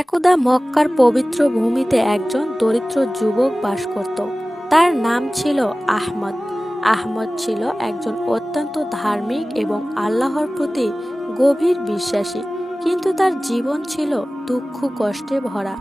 একদা মক্কার পবিত্র ভূমিতে একজন দরিদ্র যুবক বাস করত। তার নাম ছিল আহমদ। আহমদ ছিল একজন অত্যন্ত ধার্মিক এবং আল্লাহর প্রতি গভীর বিশ্বাসী, কিন্তু তার জীবন ছিল দুঃখ কষ্টে ভরা।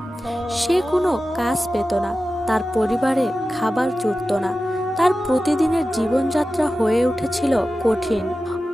সে কোনো কাজ পেত না, তার পরিবারে খাবার জুটত না, তার প্রতিদিনের জীবনযাত্রা হয়ে উঠেছিল কঠিন।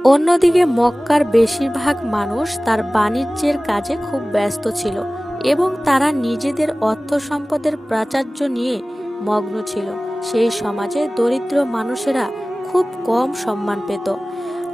অন্যদিকে মক্কার বেশিরভাগ মানুষ তার বাণিজ্যের কাজে খুব ব্যস্ত ছিল এবং তারা নিজেদের অর্থ সম্পদের প্রাচার্য নিয়ে মগ্ন ছিল। সেই সমাজে দরিদ্র মানুষেরা খুব কম সম্মান পেত।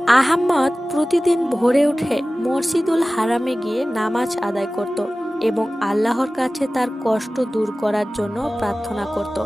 আহম্মদ প্রতিদিন ভোরে উঠে মসজিদুল হারামে গিয়ে নামাজ আদায় করত এবং আল্লাহর কাছে তার কষ্ট দূর করার জন্য প্রার্থনা করত।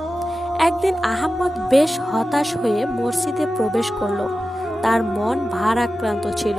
একদিন আহম্মদ বেশ হতাশ হয়ে মসজিদে প্রবেশ করল। তার মন ভারাক্রান্ত ছিল।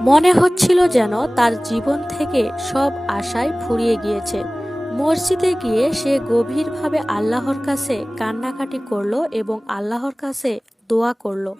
মনে হচ্ছিল যেন তার জীবন থেকে সব আশায় ফুরিয়ে গিয়েছে। মসজিদে গিয়ে সে গভীরভাবে আল্লাহর কাছে কান্নাকাটি করল এবং আল্লাহর কাছে দোয়া করল।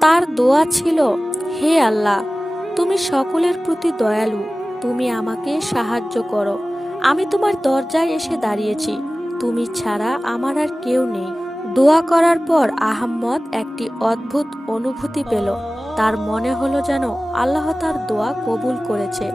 তার দোয়া ছিল, হে আল্লাহ, তুমি সকলের প্রতি দয়ালু, তুমি আমাকে সাহায্য করো। আমি তোমার দরজায় এসে দাঁড়িয়েছি। তুমি ছাড়া আমার আর কেউ নেই। দোয়া করার পর আহম্মদ একটি অদ্ভুত অনুভূতি পেল। তার মনে হলো যেন আল্লাহ তার দোয়া কবুল করেছে।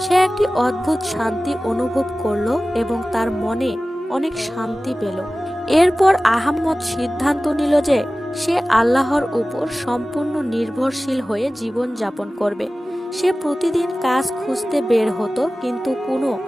সে একটি অদ্ভুত শান্তি অনুভব করল এবং তার মনে অনেক শান্তি পেল। এরপর আহম্মদ সিদ্ধান্ত নিল যে সে আল্লাহর উপর সম্পূর্ণ নির্ভরশীল হয়ে জীবন যাপন করবে। সে প্রতিদিন কাজ খুঁজতে বের হতো, কিন্তু কোনো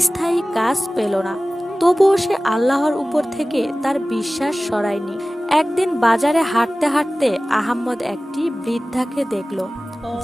স্থায়ী কাজ পেল না। তবুও সে আল্লাহর উপর থেকে তার বিশ্বাস সরায়নি। একদিন বাজারে হাঁটতে হাঁটতে আহম্মদ একটি বৃদ্ধাকে দেখল।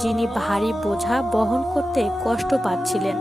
যিনি ভারী বোঝা বহন করতে কষ্ট পাচ্ছিলেন।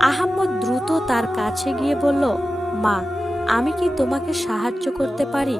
আহম্মদ দ্রুত তার কাছে গিয়ে বলল, মা, আমি কি তোমাকে সাহায্য করতে পারি?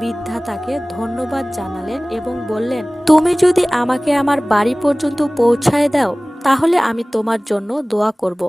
বৃদ্ধা তাকে ধন্যবাদ জানালেন এবং বললেন, তুমি যদি আমাকে আমার বাড়ি পর্যন্ত পৌঁছায় দাও তাহলে আমি তোমার জন্য দোয়া করব।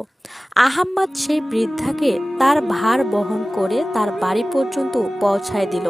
আহাম্মদ সেই বৃদ্ধাকে তার ভার বহন করে তার বাড়ি পর্যন্ত পৌঁছায় দিল।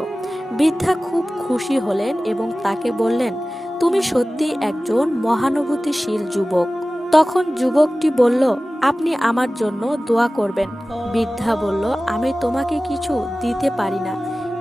বৃদ্ধা খুব খুশি হলেন এবং তাকে বললেন, তুমি সত্যি একজন মহানুভূতিশীল যুবক। তখন যুবকটি বলল, আপনি আমার জন্য দোয়া করবেন। বৃদ্ধা বলল, আমি তোমাকে কিছু দিতে পারি না,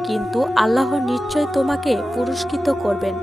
কিন্তু আল্লাহ নিশ্চয় তোমাকে পুরস্কৃত করবেন।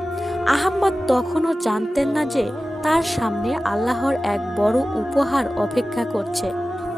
আহাম্মদ তখনও জানতেন না যে তার সামনে আল্লাহর এক বড় উপহার অপেক্ষা করছে।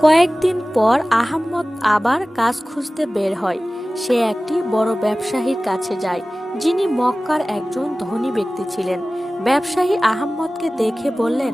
কয়েকদিন পর আহম্মদ আবার কাজ খুঁজতে বের হয়। সে একটি বড় ব্যবসায়ীর কাছে যায়, যিনি মক্কার একজন ধনী ব্যক্তি ছিলেন। ব্যবসায়ী আহম্মদকে দেখে বললেন,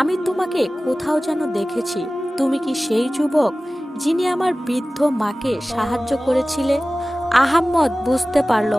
আমি তোমাকে কোথাও যেন দেখেছি। তুমি কি সেই যুবক যিনি আমার বৃদ্ধ মাকে সাহায্য করেছিলে আহম্মদ বুঝতে পারল,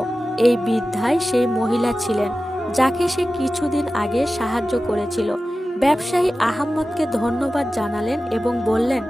এই বৃদ্ধায় সেই মহিলা ছিলেন। যাকে সে কিছুদিন আগে সাহায্য করেছিল। ব্যবসায়ী আহম্মদকে ধন্যবাদ জানালেন এবং বললেন,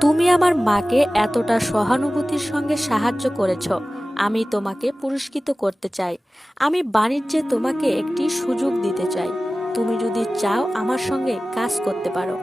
তুমি আমার মাকে এতটা সহানুভূতির সঙ্গে সাহায্য করেছ। আমি তোমাকে পুরস্কৃত করতে চাই। আমি বাণিজ্যে তোমাকে একটি সুযোগ দিতে চাই। তুমি যদি চাও আমার সঙ্গে কাজ করতে পারো।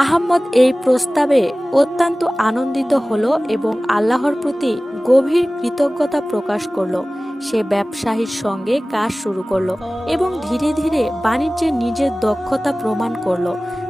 আহম্মদ এই প্রস্তাবে অত্যন্ত আনন্দিত হলো এবং আল্লাহর প্রতি গভীর কৃতজ্ঞতা প্রকাশ করল। সে ব্যবসায়ীর সঙ্গে কাজ শুরু করল এবং ধীরে ধীরে বাণিজ্যে নিজের দক্ষতা প্রমাণ করল।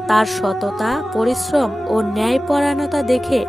তার সততা, পরিশ্রম ও ন্যায়পরায়ণতা দেখে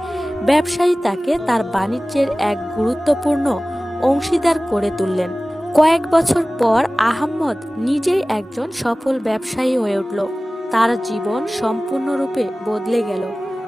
ব্যবসায়ী তাকে তার বাণিজ্যের এক গুরুত্বপূর্ণ অংশীদার করে তুললেন। কয়েক বছর পর আহম্মদ নিজেই একজন সফল ব্যবসায়ী হয়ে উঠল। তার জীবন সম্পূর্ণরূপে বদলে গেল।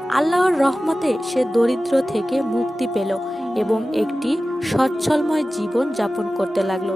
আল্লাহর রহমতে সে দরিদ্র থেকে মুক্তি পেল এবং একটি সচ্ছলময় জীবন যাপন করতে লাগল।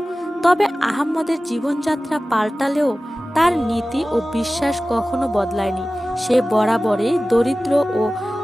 তবে আহম্মদের জীবনযাত্রা পাল্টালেও তার নীতি ও বিশ্বাস কখনো বদলায়নি। সে বরাবরই দরিদ্র ও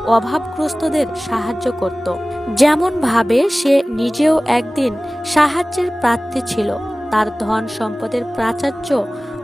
অভাবগ্রস্তদের সাহায্য করত। যেমন ভাবে সে নিজেও একদিন সাহায্যের প্রার্থী ছিল। তার ধন সম্পদের প্রাচার্য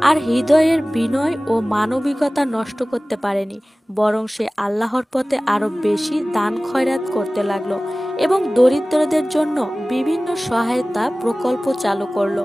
আর হৃদয়ের বিনয় ও মানবিকতা নষ্ট করতে পারেনি, বরং সে আল্লাহর পথে আরও বেশি দান খয়রাত করতে লাগল এবং দরিদ্রদের জন্য বিভিন্ন সহায়তা প্রকল্প চালু করল।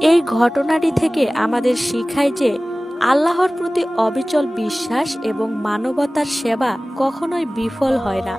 এই ঘটনাটি থেকে আমাদের শিখায় যে আল্লাহর প্রতি অবিচল বিশ্বাস এবং মানবতার সেবা কখনোই বিফল হয় না।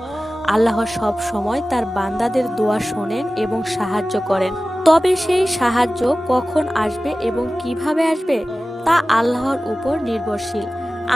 আল্লাহ সব সময় তার বান্দাদের দোয়া শোনেন এবং সাহায্য করেন। তবে সেই সাহায্য কখন আসবে এবং কীভাবে আসবে তা আল্লাহর উপর নির্ভরশীল।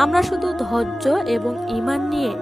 আমরা শুধু ধৈর্য এবং ইমান নিয়ে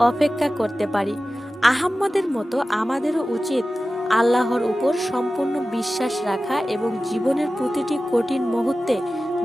অপেক্ষা করতে পারি। আহাম্মদের মতো আমাদেরও উচিত আল্লাহর উপর সম্পূর্ণ বিশ্বাস রাখা এবং জীবনের প্রতিটি কঠিন মুহূর্তে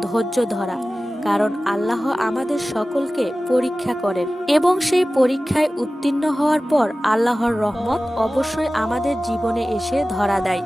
ধৈর্য ধরা। কারণ আল্লাহ আমাদের সকলকে পরীক্ষা করেন এবং সেই পরীক্ষায় উত্তীর্ণ হওয়ার পর আল্লাহর রহমত অবশ্যই আমাদের জীবনে এসে ধরা দেয়।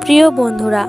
প্রিয় বন্ধুরা,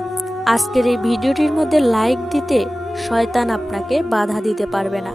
আজকের এই ভিডিওটির মধ্যে লাইক দিতে শয়তান আপনাকে বাধা দিতে পারবে না।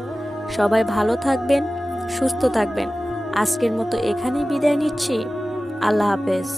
সবাই ভালো থাকবেন, সুস্থ থাকবেন। আজকের মতো এখানেই বিদায় নিচ্ছি। আল্লাহ হাফেজ।